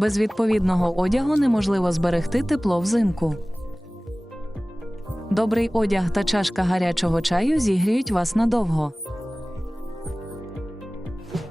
Без відповідного одягу неможливо зберегти тепло взимку. Добрий одяг та чашка гарячого чаю зігріють вас надовго.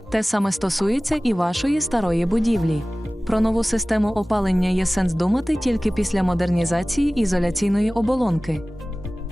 Те саме стосується і вашої старої будівлі. Про нову систему опалення є сенс думати тільки після модернізації ізоляційної оболонки.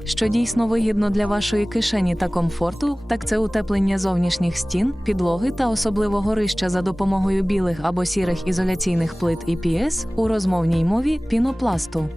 Що дійсно вигідно для вашої кишені та комфорту, так це утеплення зовнішніх стін, підлоги та особливо горища за допомогою білих або сірих ізоляційних плит EPS у розмовній мові пінопласту.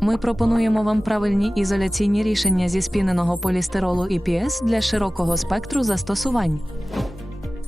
Ми пропонуємо вам правильні ізоляційні рішення зі спіненого полістиролу EPS для широкого спектру застосувань.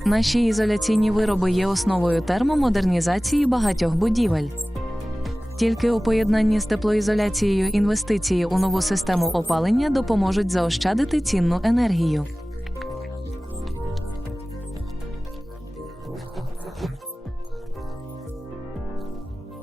Наші ізоляційні вироби є основою термомодернізації багатьох будівель. Тільки у поєднанні з теплоізоляцією інвестиції у нову систему опалення допоможуть заощадити цінну енергію.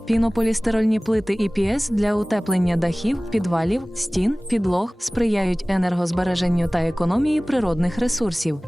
Пінополістирольні плити EPS для утеплення дахів, підвалів, стін, підлог сприяють енергозбереженню та економії природних ресурсів.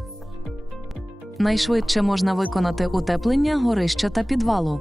Найшвидше можна виконати утеплення горища та підвалу.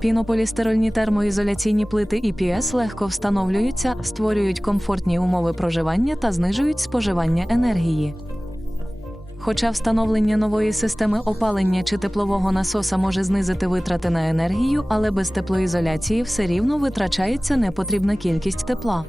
Пінополістирольні термоізоляційні плити EPS легко встановлюються, створюють комфортні умови проживання та знижують споживання енергії. Хоча встановлення нової системи опалення чи теплового насоса може знизити витрати на енергію, але без теплоізоляції все рівно витрачається непотрібна кількість тепла.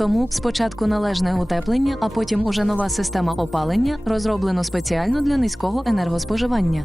Тому спочатку належне утеплення, а потім уже нова система опалення, розроблено спеціально для низького енергоспоживання.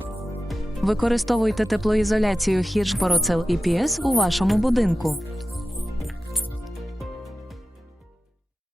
Використовуйте теплоізоляцію Hirsch Porocel EPS у вашому будинку.